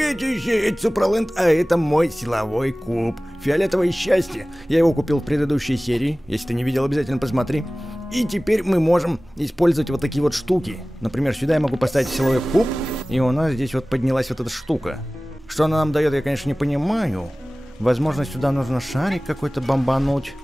светящий, это Суpraland, а это мой силовой куб. Фиолетовое счастье. Я его купил в предыдущей серии. Если ты не видел, обязательно посмотри. И теперь мы можем использовать вот такие вот штуки. Например, сюда я могу поставить силовой куб, и у нас здесь вот поднялась вот эта штука. Что она нам дает, я, конечно, не понимаю. Возможно, сюда нужно шарик какой-то бомбануть.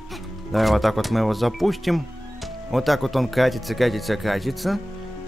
Давай вот так вот мы его запустим. Вот так вот он катится, катится, катится.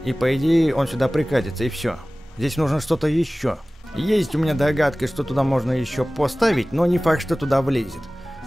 И по идее он сюда прикатится, и все. Здесь нужно что-то еще. Есть у меня догадка, что туда можно еще поставить, но не факт, что туда влезет.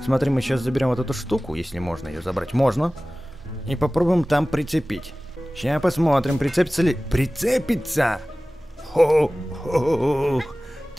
Смотри, мы сейчас заберем вот эту штуку, если можно ее забрать. Можно. И попробуем там прицепить. Сейчас посмотрим, прицепится ли... Прицепится! Хо -хо -хо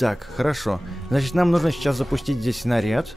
так, хорошо. Значит, нам нужно сейчас запустить здесь снаряд.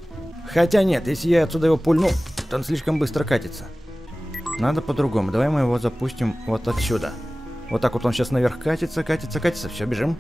Хотя нет, если я отсюда его пульну, то он слишком быстро катится. Надо по-другому. Давай мы его запустим вот отсюда. Вот так вот он сейчас наверх катится, катится, катится. Все, бежим.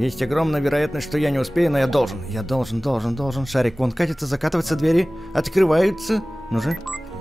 Есть огромная вероятность, что я не успею, но я должен. Я должен, должен, должен. Шарик вон катится, закатывается, двери открываются. Ну же.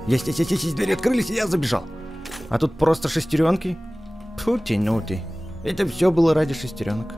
Есть, есть, есть, есть, двери открылись, и я забежал. А тут просто шестеренки. Фу ты, ну. Это все было ради шестеренок.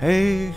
Эх.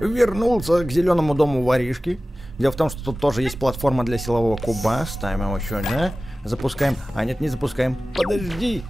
Вернулся к зеленому дому воришки. Дело в том, что тут тоже есть платформа для силового куба. Ставим его сюда. Запускаем. А нет, не запускаем. Подожди.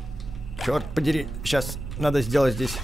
Черт подери. Сейчас надо сделать здесь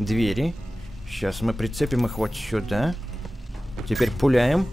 двери. Сейчас мы прицепим их вот сюда. Теперь пуляем.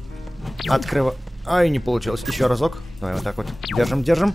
Открываем. Ай, не получилось. Еще разок. Давай вот так вот. Держим, держим.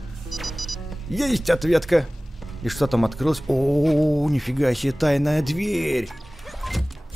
Есть ответка. И что там открылось? О, нифига себе, тайная дверь.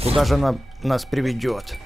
Куда же она нас приведет?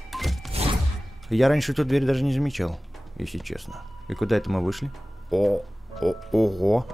Я раньше эту дверь даже не замечал, если честно. И куда это мы вышли? О, о, ого.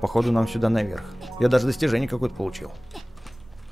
Походу нам сюда наверх. Я даже достижение какое-то получил.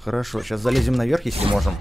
Хорошо, сейчас залезем наверх, если можем.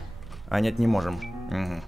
А нет, не можем. Угу.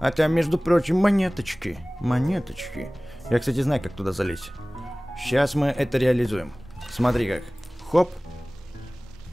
А там, между прочим, монеточки. Монеточки. Я, кстати, знаю, как туда залезть. Сейчас мы это реализуем. Смотри как. Хоп.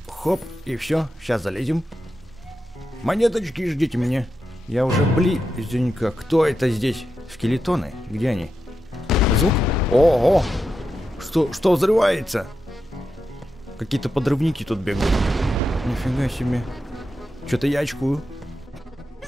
Хоп. И все. Сейчас залезем. Монеточки, ждите меня. Я уже близенько. Кто это здесь? Скелетоны? Где они? Звук? Ого! Что, что взрывается? Какие-то подрывники тут бегают. Нифига себе. Что-то я очкую.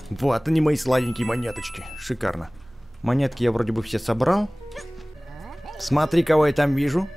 Вот они мои сладенькие монеточки. Шикарно. Монетки я вроде бы все собрал. Смотри, кого я там вижу.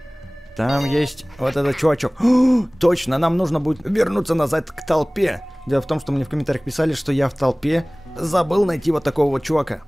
Там есть вот этот чувачок. О, точно, нам нужно будет вернуться назад к толпе. Дело в том, что мне в комментариях писали, что я в толпе забыл найти вот такого вот чувака.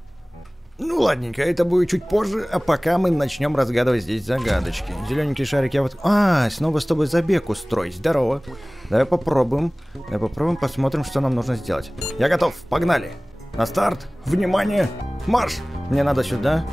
Ну ладненько, это будет чуть позже, а пока мы начнем разгадывать здесь загадочки. Зелененький шарик я вот... А, снова с тобой забег устроить, здорово. Давай попробуем, давай попробуем, посмотрим, что нам нужно сделать. Я готов, погнали. На старт, внимание, марш. Мне надо сюда,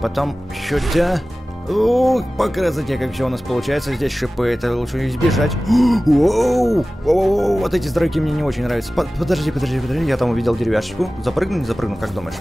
потом сюда. Ух, по красоте, как все у нас получается. Здесь шипы, это лучше избежать. Воу, воу, вот эти здоровики мне не очень нравятся. Подожди, подожди, подожди, я там увидел деревяшечку. Запрыгну, не запрыгну, как думаешь?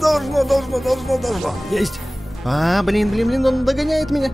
Должно, должно, должно, должно. Есть. А, блин, блин, блин, он догоняет меня.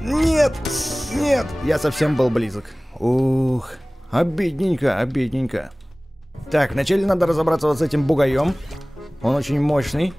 Нет, нет, я совсем был близок. Ух, обидненько, обидненько. Так, вначале надо разобраться вот с этим бугаем. Он очень мощный.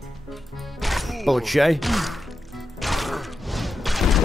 Получай.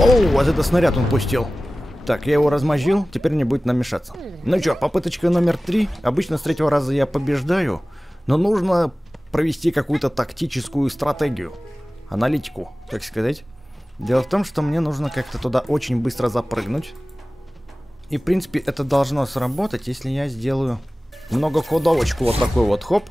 Оу, вот это снаряд он пустил. Так, я его размозжил, теперь не будет намешаться. Ну что, попыточка номер три. Обычно с третьего раза я побеждаю, но нужно провести какую-то тактическую стратегию. Аналитику, так сказать. Дело в том, что мне нужно как-то туда очень быстро запрыгнуть. И, в принципе, это должно сработать, если я сделаю многоходовочку вот такой вот, хоп.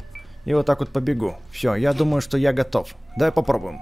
И вот так вот побегу. Все, я думаю, что я готов. Давай попробуем.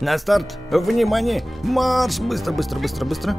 На старт! Внимание! Марш! Быстро, быстро, быстро, быстро.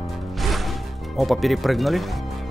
Опа, перепрыгнули.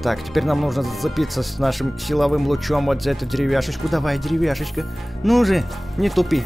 Так, теперь нам нужно зацепиться с нашим силовым лучом вот за эту деревяшечку. Давай, деревяшечка. Ну же, не тупи.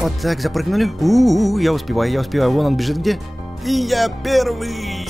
Вот так, запрыгнули. У, -у, -у я успеваю, я успеваю. Вон он бежит где? И я первый!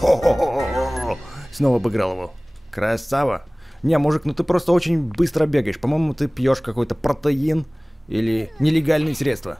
Хо -хо -хо Снова обыграл его. Красава. Не, мужик, ну ты просто очень быстро бегаешь. По-моему, ты пьешь какой-то протеин или нелегальные средства.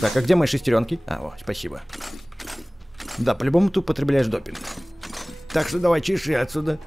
Так, а где мои шестеренки? А, о, спасибо. Да, по-любому ты употребляешь допинг. Так что давай чеши отсюда.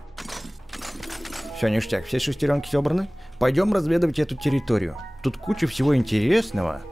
Все, ништяк, все шестеренки собраны. Пойдем разведывать эту территорию. Тут куча всего интересного.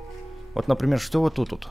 Вот, например, что вот тут? тут?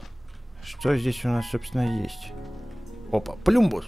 Что здесь у нас, собственно, есть? Опа, плюмбус.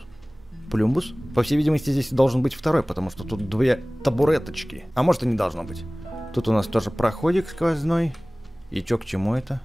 Плюмбус? По всей видимости, здесь должен быть второй, потому что тут две табуреточки. А может и не должно быть. Тут у нас тоже проходик сквозной. И чё, к чему это?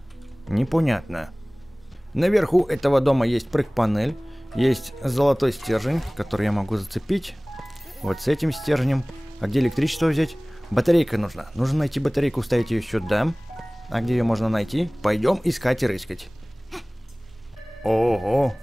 Непонятно. Наверху этого дома есть прыг-панель. Есть золотой стержень, который я могу зацепить. Вот с этим стержнем. А где электричество взять? Батарейка нужна. Нужно найти батарейку, ставить ее сюда. А где ее можно найти? Пойдем искать и рыскать. Ого,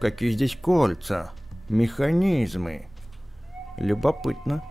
какие здесь кольца. Механизмы. Любопытно.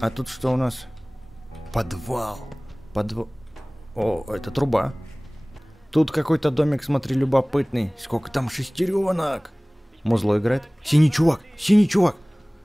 А тут что у нас? Подвал. Подвал. О, это труба. Тут какой-то домик, смотри, любопытный. Сколько там шестеренок. Музло играет. Синий чувак, синий чувак,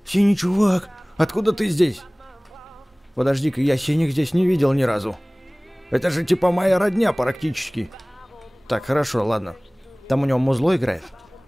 синий чувак. Откуда ты здесь? Подожди-ка, я синих здесь не видел ни разу. Это же типа моя родня практически. Так, хорошо, ладно. Там у него музло играет.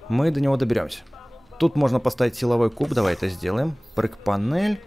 Мы до него доберемся. Тут можно поставить силовой куб, давай это сделаем. Прыг-панель.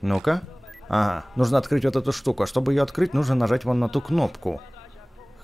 Ну-ка. Ага, нужно открыть вот эту штуку. А чтобы ее открыть, нужно нажать вон на ту кнопку.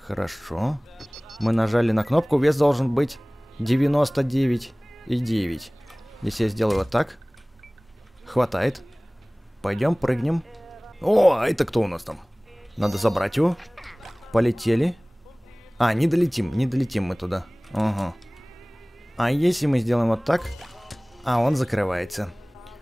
Хорошо. Мы нажали на кнопку, вес должен быть 99 и 9. Если я сделаю вот так. Хватает. Пойдем, прыгнем. О, а это кто у нас там? Надо забрать его. Полетели. А, не долетим, не долетим мы туда. Ага. А если мы сделаем вот так, а он закрывается.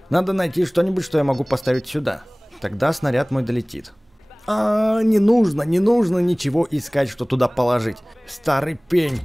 Надо найти что-нибудь, что я могу поставить сюда. Тогда снаряд мой долетит. А, не нужно, не нужно ничего искать, что туда положить. Старый пень.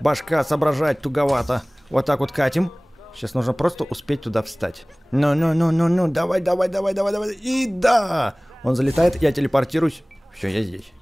Башка соображать туговато. Вот так вот катим. Сейчас нужно просто успеть туда встать. Ну-ну-ну-ну-ну, давай, давай, давай, давай, давай. И да! Он залетает, я телепортируюсь. Все, я здесь.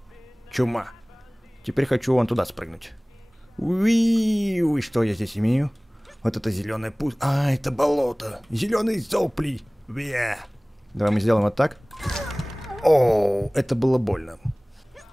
Чума. Теперь хочу вон туда спрыгнуть. Уи, что я здесь имею? Вот это зеленая пусть. А, это болото. Зеленые сопли. Ве. Давай мы сделаем вот так. О, это было больно.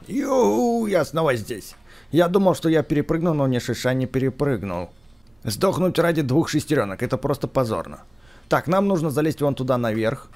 Ю, я снова здесь. Я думал, что я перепрыгну, но мне шиша не перепрыгнул. Сдохнуть ради двух шестеренок, это просто позорно. Так, нам нужно залезть вон туда наверх.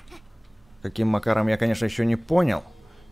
Каким макаром, я, конечно, еще не понял.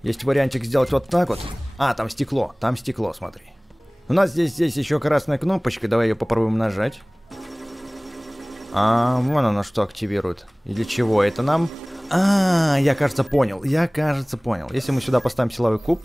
Есть вариантик сделать вот так вот. А, там стекло, там стекло, смотри. У нас здесь, здесь еще красная кнопочка, давай ее попробуем нажать. А, вон она что активирует. И для чего это нам? А, я, кажется, понял. Я, кажется, понял. Если мы сюда поставим силовой куб,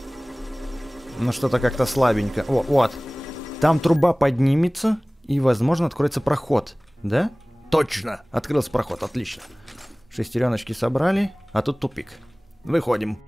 ну что-то как-то слабенько. О, вот. Там труба поднимется, и, возможно, откроется проход. Да? Точно! Открылся проход, отлично. Шестереночки собрали, а тут тупик. Выходим.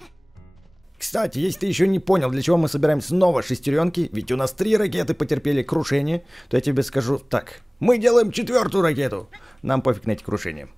Кстати, если ты еще не понял, для чего мы собираем снова шестеренки, ведь у нас три ракеты потерпели крушение, то я тебе скажу так. Мы делаем четвертую ракету. Нам пофиг на эти крушения.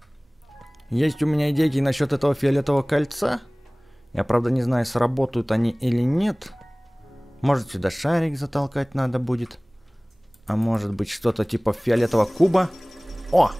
Есть у меня идейки насчет этого фиолетового кольца. Я, правда, не знаю, сработают они или нет. Может, сюда шарик затолкать надо будет. А может быть, что-то типа фиолетового куба. О!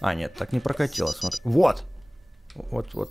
А, нет, так не прокатило, смотри. Вот! Вот, вот.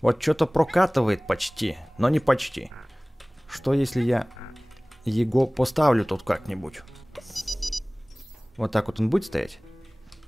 Вот что-то прокатывает почти, но не почти. Что если я его поставлю тут как-нибудь? Вот так вот он будет стоять?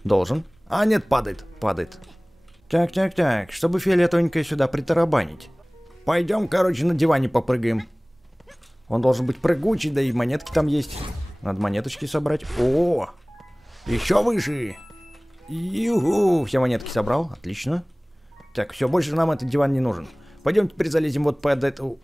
Должен. А, нет, падает, падает. Так, так, так, чтобы фиолетовенькое сюда притарабанить. Пойдем, короче, на диване попрыгаем. Он должен быть прыгучий, да и монетки там есть. Надо монеточки собрать. О, еще выше. Юху, все монетки собрал, отлично. Так, все, больше нам этот диван не нужен. Пойдем теперь залезем вот под эту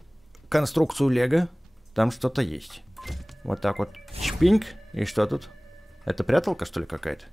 конструкцию Лего. Там что-то есть. Вот так вот. Шпинг. И что тут? Это пряталка, что ли, какая-то?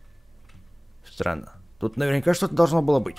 Странно. Тут наверняка что-то должно было быть.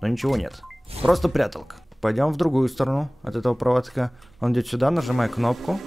Но ничего нет. Просто пряталка. Пойдем в другую сторону от этого проводка. Он идет сюда, нажимая кнопку.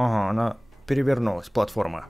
Ага, она перевернулась, платформа.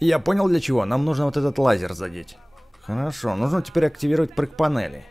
Я понял для чего. Нам нужно вот этот лазер задеть. Хорошо, нужно теперь активировать прыг-панели.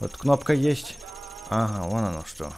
Вот кнопка есть. Ага, вон оно что.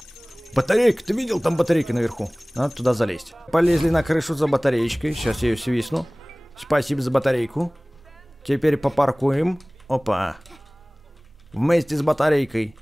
Батарейка, ты видел там батарейка наверху? Надо туда залезть. Полезли на крышу за батареечкой. Сейчас я ее свистну. Спасибо за батарейку. Теперь попаркуем. Опа. Вместе с батарейкой.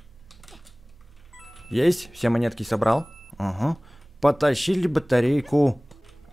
Есть? Все монетки собрал? Ага. Потащили батарейку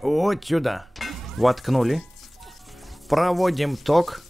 вот сюда. Воткнули. Проводим ток.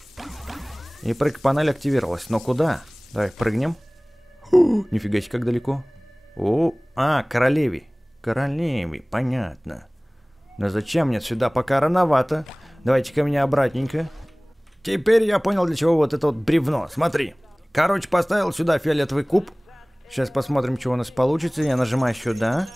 И прыг-панель активировалась. Но куда? Давай, прыгнем. Нифига себе, как далеко. О, а, королеве. Королеве, понятно. Но зачем мне сюда? Пока рановато. Давайте ко мне обратненько. Теперь я понял, для чего вот это вот бревно. Смотри. Короче, поставил сюда фиолетовый куб. Сейчас посмотрим, что у нас получится. Я нажимаю сюда.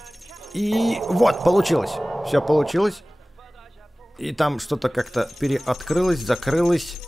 И вот, получилось. Все получилось. И там что-то как-то переоткрылось, закрылось.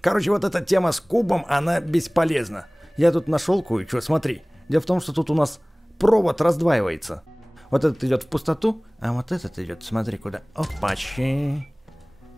Короче, вот эта тема с кубом, она бесполезна. Я тут нашел кое-что, смотри. Дело в том, что тут у нас провод раздваивается. Вот этот идет в пустоту, а вот этот идет, смотри куда. Опачи.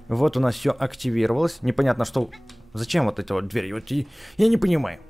Вот у нас все активировалось. Непонятно, что... Зачем вот эти вот двери? Вот. Я не понимаю.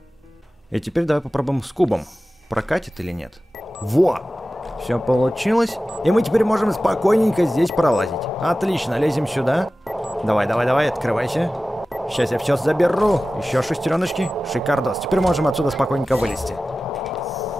И теперь давай попробуем с кубом. Прокатит или нет? Во! Все получилось. И мы теперь можем спокойненько здесь пролазить. Отлично, лезем сюда. Давай, давай, давай, открывайся. Сейчас я все заберу. Еще шестереночки. Шикардос. Теперь можем отсюда спокойненько вылезти.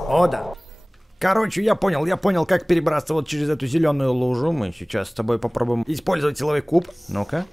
О, да. Короче, я понял, я понял, как перебраться вот через эту зеленую лужу. Мы сейчас с тобой попробуем использовать силовой куб. Ну-ка.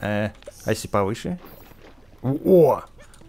Э, а если повыше? О!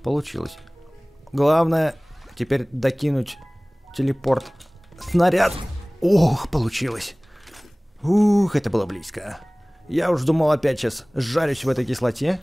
Получилось. Главное теперь докинуть телепорт. Снаряд. Ох, получилось. Ух, это было близко. Я уж думал опять сейчас жарюсь в этой кислоте.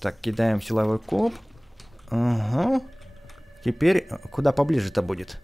Так, кидаем силовой куб. Угу. Теперь куда поближе-то будет?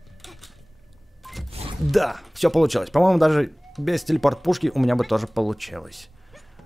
Да, все получилось. По-моему, даже без телепорт-пушки у меня бы тоже получилось.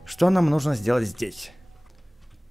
Что нам нужно сделать здесь?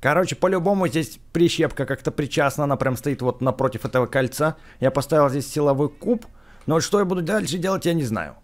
Короче, по-любому здесь прищепка как-то причастна, она прям стоит вот напротив этого кольца. Я поставил здесь силовой куб, но что я буду дальше делать, я не знаю.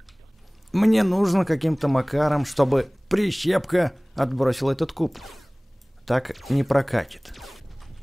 Мне нужно каким-то макаром, чтобы прищепка отбросила этот куб. Так не прокатит.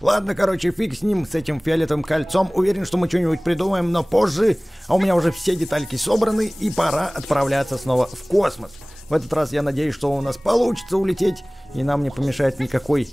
Ладно, короче, фиг с ним, с этим фиолетовым кольцом. Уверен, что мы что-нибудь придумаем, но позже. А у меня уже все детальки собраны, и пора отправляться снова в космос. В этот раз я надеюсь, что у нас получится улететь, и нам не помешает никакой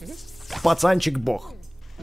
пацанчик-бог.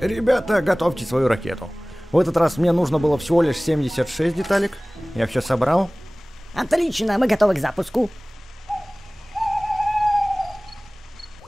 Ребята, готовьте свою ракету. В этот раз мне нужно было всего лишь 76 деталек. Я все собрал. Отлично, мы готовы к запуску.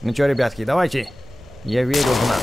Ну что, ребятки, давайте. Я верю в нас.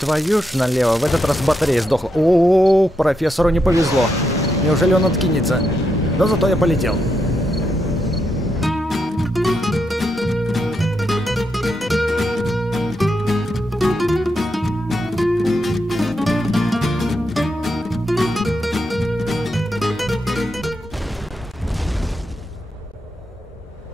Твою ж налево, в этот раз батарея сдохла. О, -о, -о профессору не повезло. Неужели он откинется? Но зато я полетел.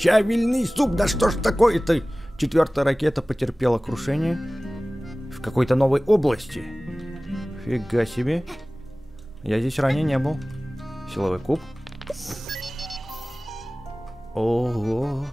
Щавельный суп, да что ж такое-то? Четвертая ракета потерпела крушение в какой-то новой области. Фига себе. Я здесь ранее не был. Силовой куб. Ого.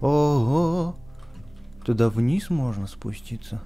Ого. Туда вниз можно спуститься.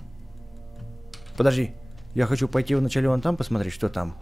Подожди. Я хочу пойти вначале вон там посмотреть, что там.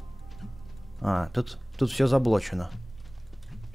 А, тут, тут все заблочено.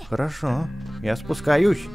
Хорошо. Я спускаюсь.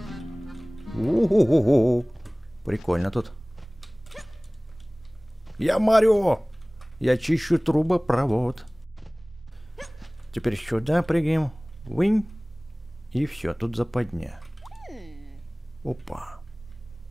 У-ху-ху-ху. Прикольно тут. Я Марио! Я чищу трубопровод. Теперь сюда прыгаем. Вынь. И все, тут западня. Опа.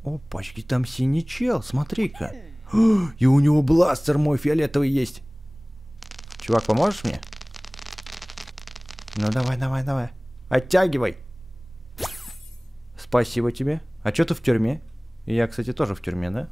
Опачки, там синий чел, смотри-ка. И у него бластер мой фиолетовый есть. Чувак, поможешь мне? Ну давай, давай, давай. Оттягивай. Спасибо тебе. А что ты в тюрьме? Я, кстати, тоже в тюрьме, да?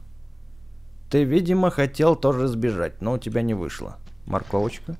Ты, видимо, хотел тоже сбежать, но у тебя не вышло. Морковочка?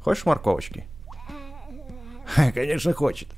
Хочешь морковочки? Конечно, хочет.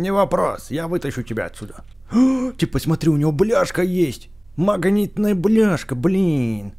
Не вопрос, я вытащу тебя отсюда. Типа, смотри, у него бляшка есть. Магнитная бляшка, блин.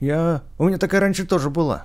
Я... У меня такая раньше тоже была.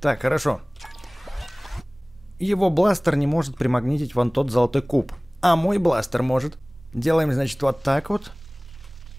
Так, хорошо. Его бластер не может примагнитить вон тот золотой куб. А мой бластер может. Делаем, значит, вот так вот.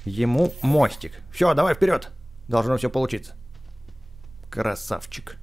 Ему мостик. Все, давай вперед. Должно все получиться. Красавчик.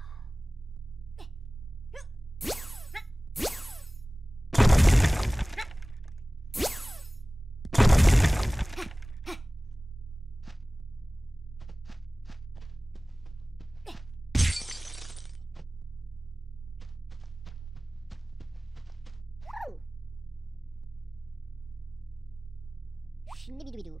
Шнибиду-биду.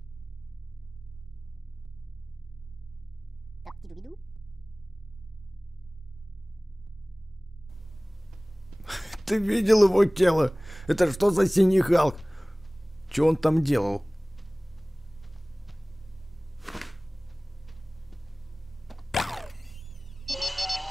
Тапти-ду-биду. Ты видел его тело? Это что за синий Халк? Что он там делал?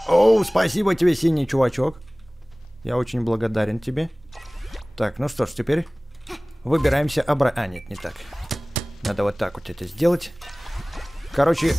Оу, спасибо тебе, синий чувачок. Я очень благодарен тебе. Так, ну что ж, теперь выбираемся обратно. А, нет, не так. Надо вот так вот это сделать. Короче,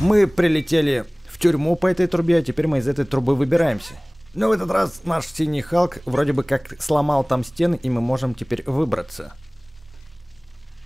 мы прилетели в тюрьму по этой трубе, а теперь мы из этой трубы выбираемся. Но в этот раз наш синий Халк вроде бы как сломал там стены, и мы можем теперь выбраться.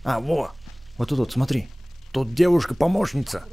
А, во! Вот тут вот, смотри. Тут девушка-помощница.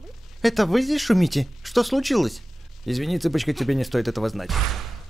Это вы здесь шумите? Что случилось? Извини, цыпочка, тебе не стоит этого знать.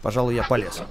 Пожалуй, я полез.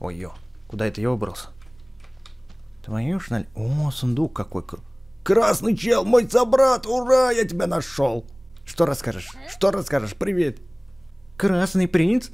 Ой, ё. Куда это я выбрался? Твою ж наль... О, сундук какой. кр- Красный чел, мой собрат, ура, я тебя нашел. Что расскажешь? Что расскажешь? Привет. Красный принц?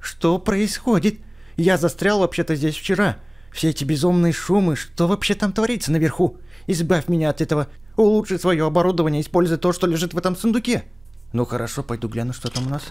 Что происходит? Я застрял вообще-то здесь вчера. Все эти безумные шумы, что вообще там творится наверху? Избавь меня от этого. Улучши свое оборудование, используй то, что лежит в этом сундуке. Ну хорошо, пойду гляну, что там у нас.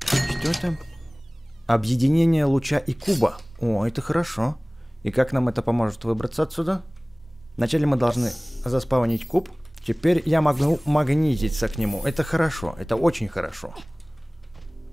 Что там? Объединение луча и куба. О, это хорошо. И как нам это поможет выбраться отсюда? Вначале мы должны заспавнить куб. Теперь я могу магнититься к нему. Это хорошо, это очень хорошо.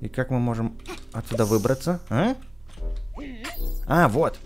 И как мы можем отсюда выбраться, а? А, вот.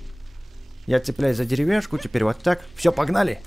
Я цепляюсь за деревяшку, теперь вот так. Все, погнали.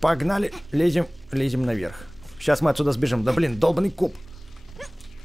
Погнали, лезем, лезем наверх. Сейчас мы отсюда сбежим. Да блин, долбанный куб.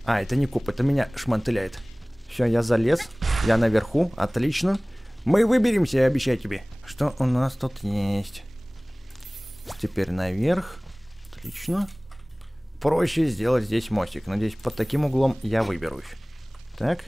А, это не куб, это меня шмантыляет. Все, я залез. Я наверху, отлично. Мы выберемся, я обещаю тебе. Что у нас тут есть? Теперь наверх. Отлично. Проще сделать здесь мостик. Надеюсь, под таким углом я выберусь. Так.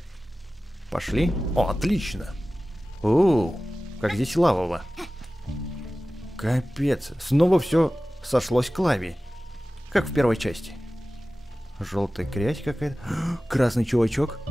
Пошли. О, отлично. У, как здесь лавово. Капец. Снова все сошлось к лаве. Как в первой части. Желтая грязь какая-то. Красный чувачок.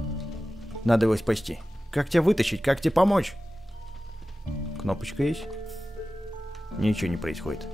Надо его спасти. Как тебя вытащить? Как тебе помочь? Кнопочка есть? Ничего не происходит.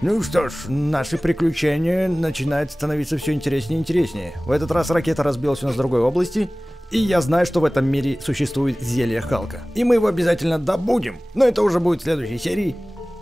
Ну что ж, наши приключения начинают становиться все интереснее и интереснее. В этот раз ракета разбилась у нас в другой области, и я знаю, что в этом мире существует зелье Халка. И мы его обязательно добудем, но это уже будет в следующей серии.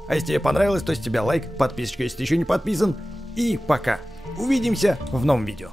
А если тебе понравилось, то с тебя лайк, подписочка, если ты еще не подписан. И пока. Увидимся в новом видео.